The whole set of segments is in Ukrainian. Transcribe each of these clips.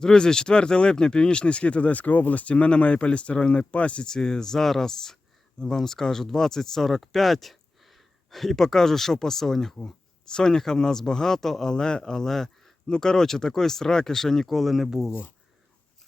Друзі, 4 липня, північний схід Одеської області. Ми на моїй полістирольній пасіці. Зараз вам скажу 20.45 і покажу, що по соняху. Соняха в нас багато, але, але, ну коротше, такої сраки ще ніколи не було.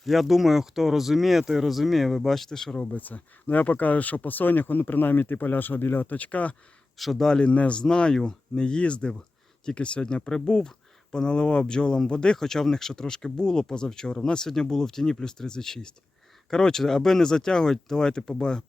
Я думаю, хто розуміє, той розуміє. Ви бачите, що робиться. Ну я покажу, що по соняху, ну принаймні ті поля, що біля точка, що далі не знаю, не їздив. Тільки сьогодні прибув поналивав бджолам води, хоча в них ще трошки було позавчора. У нас сьогодні було в тіні плюс 36. Коротше, аби не затягувати, давайте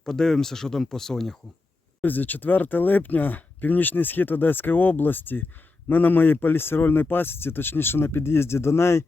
подивимося, що там по соняху. Друзі, 4 липня, північний схід Одеської області. Ми на моїй полістирольній пасіці, точніше на під'їзді до неї.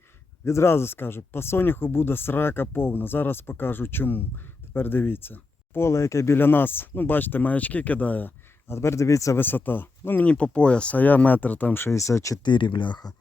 Відразу скажу, по соняху буде срака повна. Зараз покажу чому. Тепер дивіться. Поле, яке біля нас, ну бачите, маячки кидає. А тепер дивіться висота. Ну мені по пояс, а я метр там 64, бляха.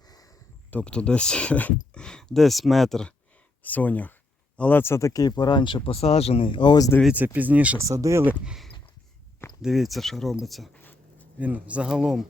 Тобто десь, десь метр сонях. Але це такий пораньше посаджений. А ось дивіться, пізніше садили. Дивіться, що робиться. Він загалом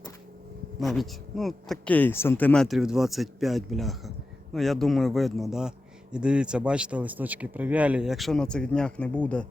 навіть ну, такий сантиметрів 25 бляха. Ну я думаю, видно, да? І дивіться, бачите, листочки прив'ялі. Якщо на цих днях не буде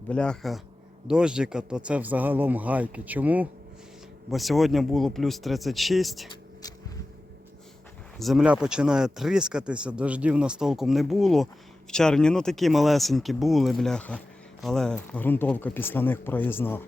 бляха дощика, то це взагалом гайки. Чому? Бо сьогодні було плюс 36. Земля починає тріскатися, дождів нас толком не було. В червні ну такі малесенькі були, бляха, але ґрунтовка після них проїзна.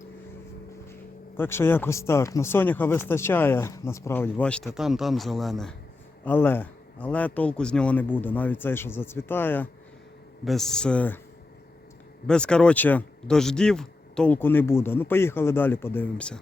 Так що якось так. Ну соняха вистачає, насправді, бачите, там, там зелене. Але, але толку з нього не буде. Навіть цей, що зацвітає, без, е, без коротше, дождів толку не буде. Ну поїхали далі, подивимося.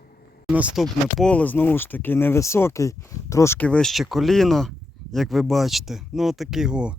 Наступне поле знову ж таки невисокий, трошки вище коліна, як ви бачите. Ну отакий го.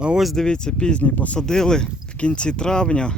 А ось дивіться, пізній посадили в кінці травня.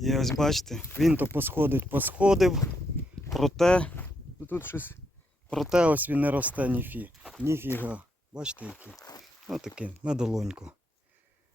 І ось бачите, він то посходить, посходив. Проте, ну тут щось, проте ось він не росте ніфі. Ніфіга. Бачите який? Ну таке, на долоньку.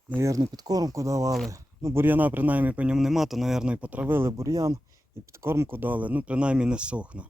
Навірно, підкормку давали. Ну, бур'яна принаймні по ньому нема, то, навірно, і потравили бур'ян і підкормку дали. Ну, принаймні не сохне.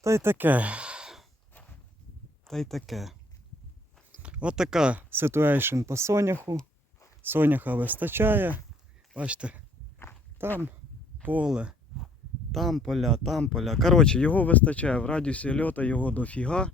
Та й таке. Та й таке. От така ситуація по соняху. Соняха вистачає. Бачите, там поле, там поля, там поля. Коротше, його вистачає в радіусі льота його дофіга.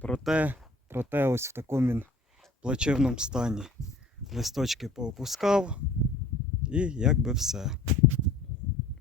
Проте, проте ось в такому він плачевному стані. Листочки поопускав і якби все.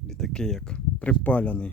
І такий як припаляний.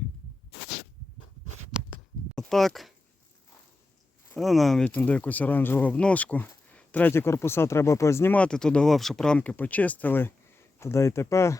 Отак. А навіть туди якусь оранжеву обножку. Треті корпуса треба познімати, то давав, щоб рамки почистили. Туди і тепер.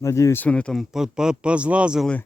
Надіюсь, вони там по- по- позлазили.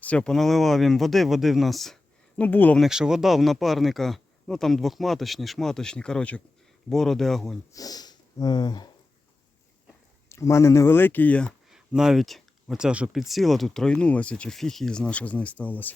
Все, поналивав їм води, води в нас. Ну, була в них ще вода в напарника. Ну там двохматочні, шматочні, коротше, бороди огонь. Е, у мене невеликий є. Навіть оця, що підсіла, тут ройнулася, чи фіг її зна, що з нею сталося.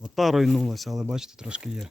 Ота ройнулася, але бачите, трошки є.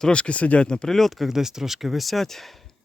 Трошки сидять на прильотках, десь трошки висять,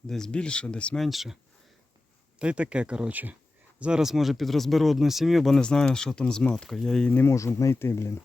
десь більше, десь менше. Та й таке, коротше. Зараз може підрозберу одну сім'ю, бо не знаю, що там з маткою. Я її не можу знайти, блін.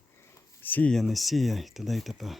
Сіє, не сіє, і т.д. і т.п.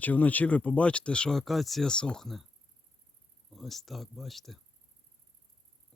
Чи вночі ви побачите, що акація сохне. Ось так, бачите.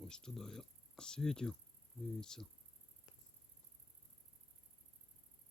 Ось туди я світю, дивіться.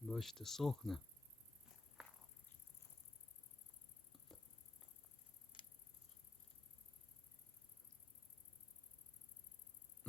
Бачите, сохне.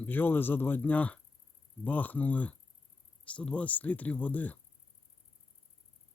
Бджоли за два дня бахнули 120 літрів води.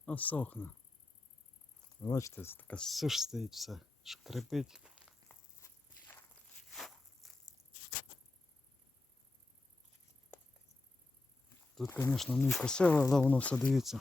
А сохне. Бачите, така сиш стоїть все, шкрипить. Тут, звісно, не косило, але воно все дивіться.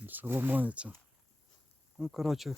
Все ламається. Ну, коротше,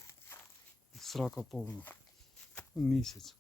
срака повна. Ну, Місяць.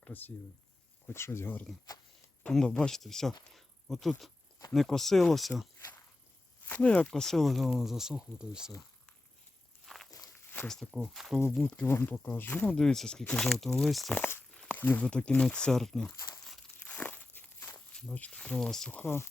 Красивий. Хоч щось гарне. Ну, бачите, все. Отут не косилося. Ну як косилося, воно засохло, то і все. Ось таку колобутки вам покажу. Ну, дивіться, скільки жовтого листя. Ніби то кінець серпня. Бачите, трава суха.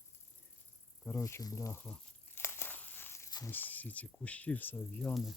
Коротше, бляха. Ось всі ці кущі, все в'яне.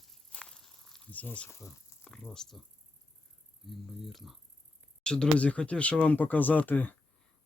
Засуха. просто неймовірно. Друзі, хотів ще вам показати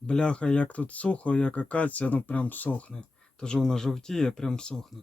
бляха, як тут сухо, як акація, ну прям сохне. Тож вона жовтіє, прям сохне.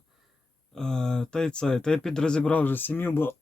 Е, та й це, та я підрозібрав вже сім'ю, бо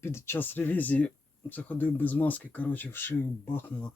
під час ревізії це ходив без маски, коротше, в шию бахнуло.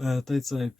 Е, та й це,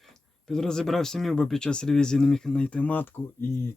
підрозібрав сім'ю, бо під час ревізії не міг знайти матку і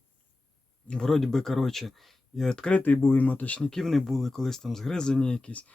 вроді би, коротше, і відкритий був, і маточників не були, колись там згризані якісь.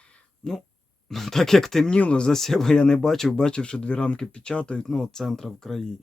Ну, так як темніло, засєва я не бачив, бачив, що дві рамки печатають, ну, от центра в краї.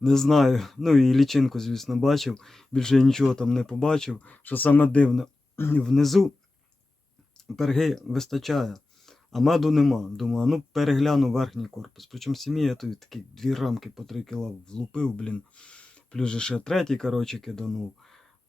Не знаю. Ну і лічинку, звісно, бачив. Більше я нічого там не побачив. Що саме дивно, внизу перги вистачає, а меду нема. Думаю, ну перегляну верхній корпус. Причому сім'ї я тут такі дві рамки по 3 кіла влупив, блін. Плюс ще третій, коротше, киданув.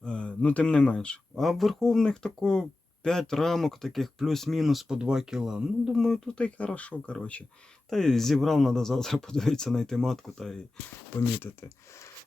Е, ну, тим не менш. А в них тако 5 рамок таких плюс-мінус по 2 кіла. Ну, думаю, тут і хорошо, коротше. Та й зібрав, треба завтра подивитися, знайти матку та й помітити.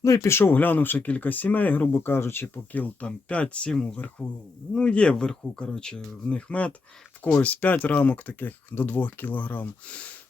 Ну і пішов, глянувши кілька сімей, грубо кажучи, по кіл там 5-7 вверху. Ну, є вверху, коротше, в них мед. В когось 5 рамок таких до 2 кілограм.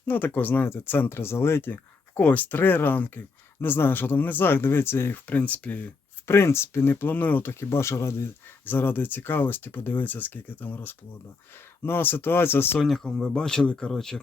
Ну, тако, знаєте, центри залиті. В когось 3 рамки. Не знаю, що там в низах, дивіться, я їх, в принципі, принципі, не планую, то хіба що ради, заради цікавості подивитися, скільки там розплоду. Ну, а ситуація з соняхом ви бачили, коротше.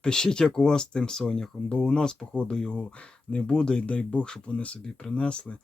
Пишіть, як у вас з тим соняхом, бо у нас, походу, його не буде, і дай Бог, щоб вони собі принесли,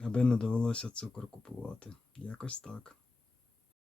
аби не довелося цукор купувати. Якось так.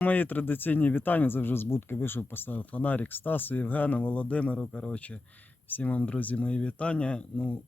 Мої традиційні вітання. Вже з будки вийшов, поставив фонарик Стасу, Євгену, Володимиру. Коротше, всім вам, друзі, мої вітання. Ну,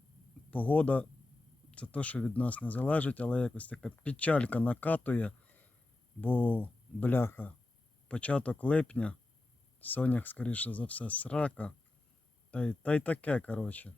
погода це те, що від нас не залежить, але якось така печалька накатує, бо бляха, початок липня, сонях, скоріше за все, срака. Та й, та й таке, коротше.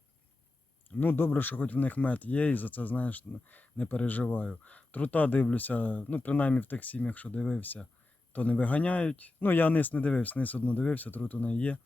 Ну, добре, що хоч в них мед є, і за це, знаєш, не- не переживаю. Трута дивлюся, ну, принаймні в тих сім'ях, що дивився, то не виганяють. Ну, я низ не дивився, низ одну дивився, трут у неї є.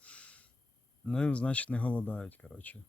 Ну, значить, не голодають, коротше.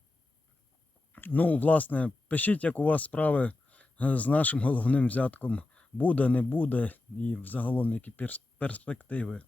Ну, власне, пишіть, як у вас справи е, з нашим головним взятком буде, не буде, і взагалом які перс- перспективи.